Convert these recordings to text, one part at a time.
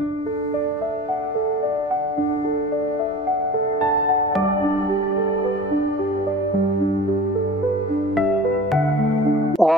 อ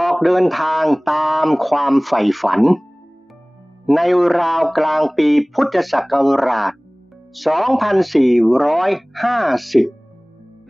อกเดินทางตามความใฝ่ฝัน ในราวกลางปีพุทธศักราช 2450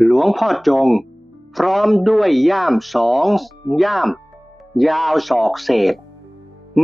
หลวงพ่อจง พร้อมด้วยย่ามสองย่าม ยาวศอกเศษ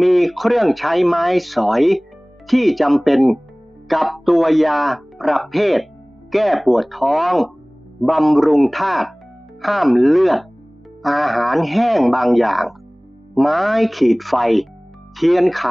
มีเครื่องใช้ไม้สอย ที่จำเป็นกับตัวยาประเภท แก้ปวดท้องบำรุงธาตุห้ามเลือด อาหารแห้งบางอย่าง ไม้ขีดไฟ เทียนไข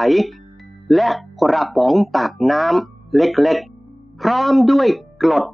และกระป๋องตักน้ำเล็กๆ พร้อมด้วยกรด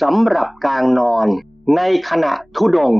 สำหรับกลางนอนในขณะทุดง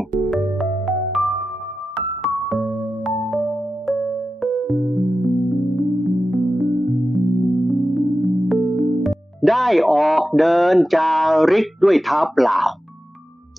ได้ออกเดินจาริกด้วยเท้าเปล่า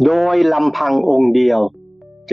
โดยลำพังองค์เดียว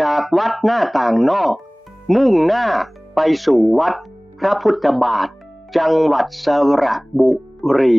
จากวัดหน้าต่างนอก มุ่งหน้าไปสู่วัดพระพุทธบาท จังหวัดสระบุรี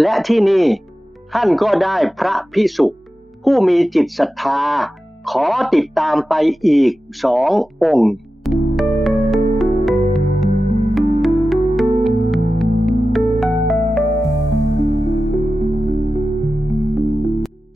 และที่นี่ท่านก็ได้พระพิสุผู้มีจิตศรัทธา ขอติดตามไปอีกสององค์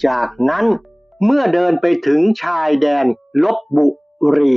จากนั้นเมื่อเดินไปถึงชายแดนลบบุรี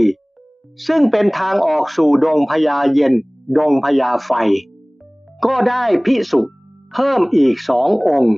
ซึ่งเป็นทางออกสู่ดงพญาเย็น ดงพญาไฟ ก็ได้พิสุเพิ่มอีกสององค์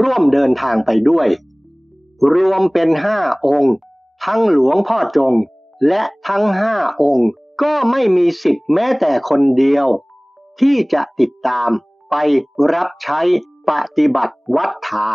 ร่วมเดินทางไปด้วย รวมเป็นห้าองค์ ทั้งหลวงพ่อจง และทั้งห้าองค์ก็ไม่มีสิทธิ์แม้แต่คนเดียว ที่จะติดตามไปรับใช้ปฏิบัติวัดถา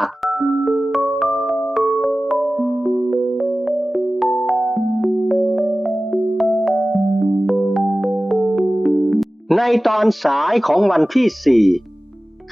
ในตอนสายของวันที่สี่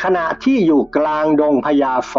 ขณะที่อยู่กลางดงพญาไฟ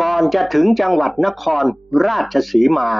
ก่อนจะถึงจังหวัดนครราชสีมา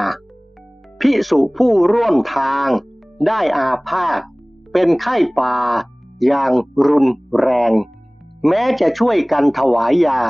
พิสุผู้ร่วมทางได้อาพาธเป็นไข้ป่าอย่างรุนแรง แม้จะช่วยกันถวายยา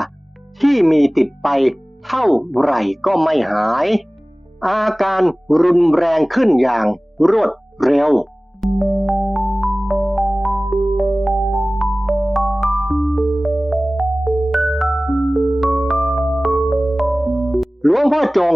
ที่มีติดไปเท่าไหร่ก็ไม่หาย อาการรุนแรงขึ้นอย่างรวดเร็วหล วงพ่อจง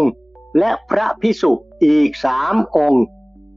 และพระพิสุอีกสามองค์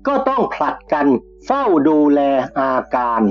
ก็ต้องผลัดกันเฝ้าดูแลอาการ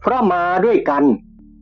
เพราะมาด้วยกัน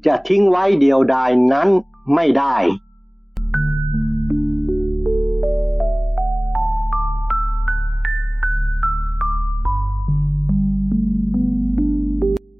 จะทิ้งไว้เดียวดายนั้นไม่ได้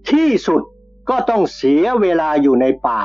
ที่สุดก็ต้องเสียเวลาอยู่ในป่า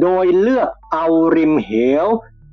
โดยเลือกเอาริมเหว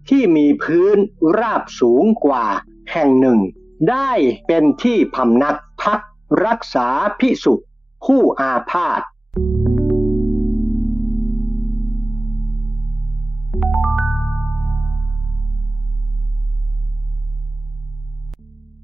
ที่มีพื้นราบสูงกว่าแห่งหนึ่ง ได้เป็นที่พำนักพักรักษาพิสุผู้อาพาธ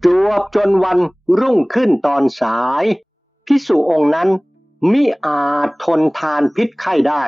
จวบจนวันรุ่งขึ้นตอนสาย พิสุองค์นั้นมิอาจทนทานพิษไข้ได้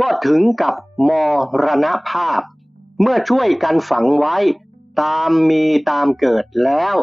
ก็ถึงกับมรณภาพ เมื่อช่วยกันฝังไว้ ตามมีตามเกิดแล้ว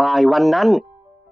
บ่ายวันนั้น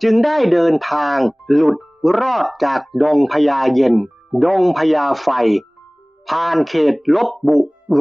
จึงได้เดินทางหลุดรอดจากดงพญาเย็น ดงพญาไฟ ผ่านเขตลบบุ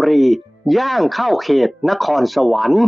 รี ย่างเข้าเขตนครสวรรค์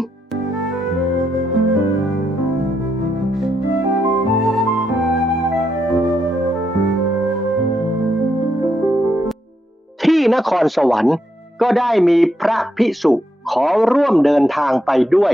นครสวรรค์ก็ได้มีพระพิสุขอร่วมเดินทางไปด้วย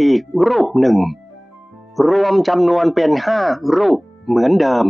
อีกรูปหนึ่ง รวมจำนวนเป็นห้ารูปเหมือนเดิม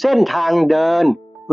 เส้นทางเดิน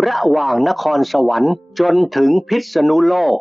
ระหว่างนครสวรรค์จนถึงพิษณุโลก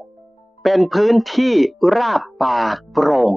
เป็นพื้นที่ราบป่าโปร่ง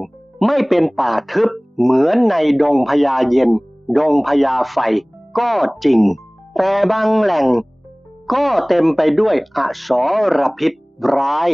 ไม่เป็นป่าทึบ เหมือนในดงพญาเย็น ดงพญาไฟก็จริง แต่บางแหล่งก็เต็มไปด้วยอสรพิษร้าย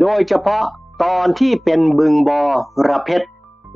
โดยเฉพาะตอนที่เป็นบึงบอระเพ็ด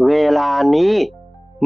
เวลานี้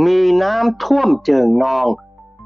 มีน้ำท่วมเจิงนอง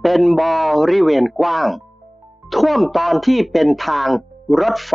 เป็นบอริเวณกว้าง ท่วมตอนที่เป็นทางรถไฟ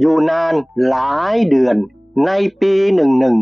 อยู่นานหลายเดือนในปีหนึ่งหนึ่ง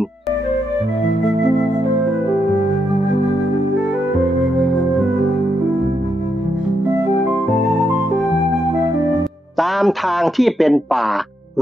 ตามทางที่เป็นป่า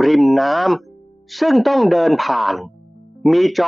ริมน้ำซึ่งต้องเดินผ่าน มีจ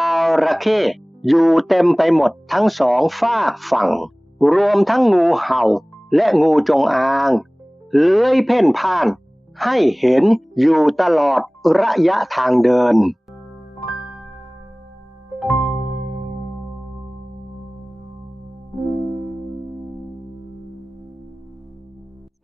ระเข้อยู่เต็มไปหมดทั้งสองฝากฝั่ง รวมทั้งงูเห่าและงูจงอาง เลื้อยเพ่นพ่าน ให้เห็นอยู่ตลอดระยะทางเดิน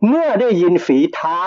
เมื่อได้ยินฝีเท้า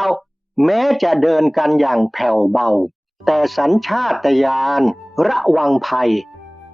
แม้จะเดินกันอย่างแผ่วเบา แต่สัญชาตญาณระวังภัย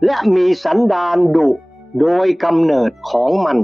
และมีสันดานดุโดยกำเนิดของมัน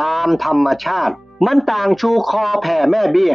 ตามธรรมชาติ มันต่างชูคอแผ่แม่เบี้ย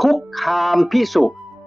คุกคามพิสุ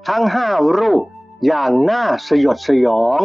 ทั้งห้ารูปอย่างน่าสยดสยอง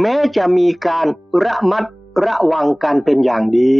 แม้จะมีการระมัดระวังกันเป็นอย่างดี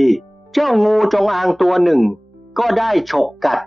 เจ้างูจงอางตัวหนึ่ง ก็ได้ฉกกัด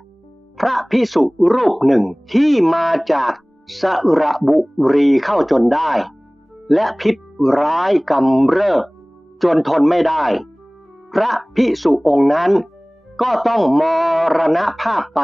พระพิสุรูปหนึ่งที่มาจาก สระบุรีเข้าจนได้ และพิษร้ายกำเริบจนทนไม่ได้ พระพิสุองค์นั้น ก็ต้องมรณภาพไป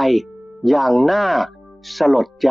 อย่างน่าสลดใจ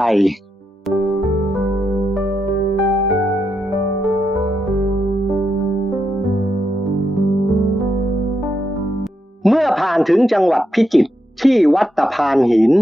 เมื่อผ่านถึงจังหวัดพิจิตรที่วัดตะพานหิน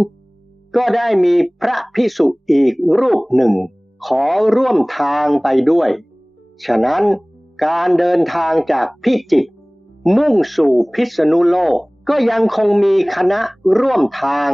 ก็ได้มีพระพิสุอีกรูปหนึ่ง ขอร่วมทางไปด้วย ฉะนั้นการเดินทางจากพิจิตรมุ่งสู่พิษณุโลก ก็ยังคงมีคณะร่วมทาง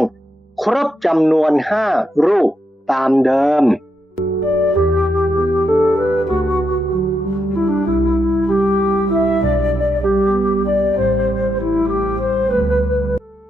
ครบจำนวนห้ารูปตามเดิม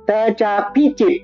แต่จากพิจิต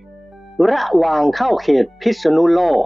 ระหว่างเข้าเขตพิษณุโลก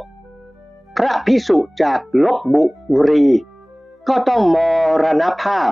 พระพิสุจากลบบุรี ก็ต้องมรณภาพ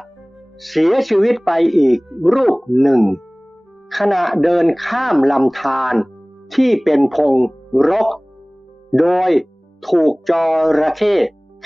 เสียชีวิตไปอีกรูปหนึ่ง ขณะเดินข้ามลำธารที่เป็นพงรก โดยถูกจระเข้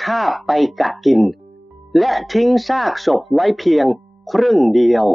คาบไปกัดกิน และทิ้งซากศพไว้เพียงครึ่งเดียว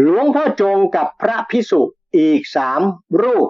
หลวงพ่อจงกับพระพิสุอีกสามรูป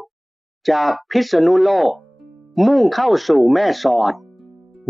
จากพิษณุโลก มุ่งเข้าสู่แม่สอด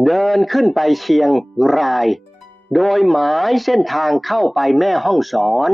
เดินขึ้นไปเชียงราย โดยหมายเส้นทางเข้าไปแม่ห้องสอน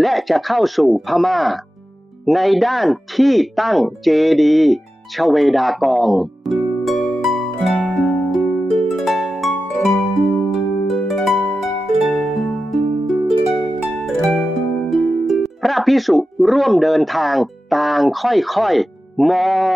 และจะเข้าสู่พม่า ในด้านที่ตั้งเจดีชเวดากอง สุร่วมเดินทางต่างค่อยๆ ม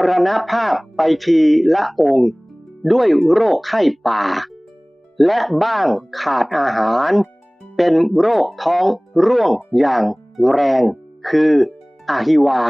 รณภาพไปทีละองค์ ด้วยโรคไข้ป่า และบ้างขาดอาหาร เป็นโรคท้องร่วงอย่างแรง คืออาหิวา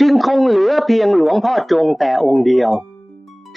จึงคงเหลือเพียงหลวงพ่อจงแต่องค์เดียว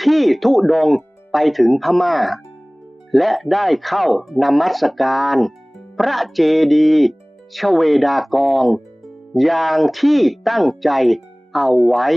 ที่ทุดงไปถึงพม่า และได้เข้านมัสการ พระเจดีชเวดากอง อย่างที่ตั้งใจเอาไว้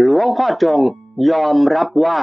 หลวงพ่อจงยอมรับว่า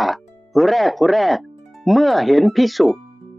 แรกแรกๆเมื่อเห็นพิสุ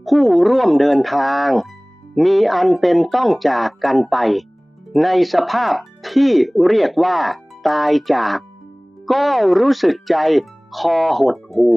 ผู้ร่วมเดินทาง มีอันเป็นต้องจากกันไป ในสภาพที่เรียกว่าตายจาก ก็รู้สึกใจคอหดหู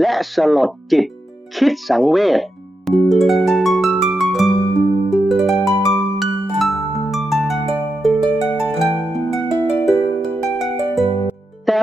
และสลดจิตคิดสังเวช แต่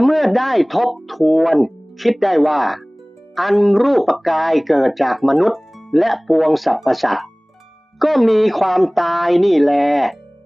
เมื่อได้ทบทวนคิดได้ว่า อันรูปกายเกิดจากมนุษย์และปวงสรรพสัตว์ก็มีความตายนี่แล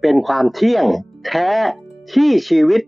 เป็นความเที่ยงแท้ที่ชีวิต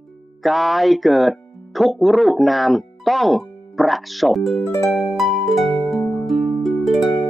กายเกิดทุกรูปนามต้องประสบ thank you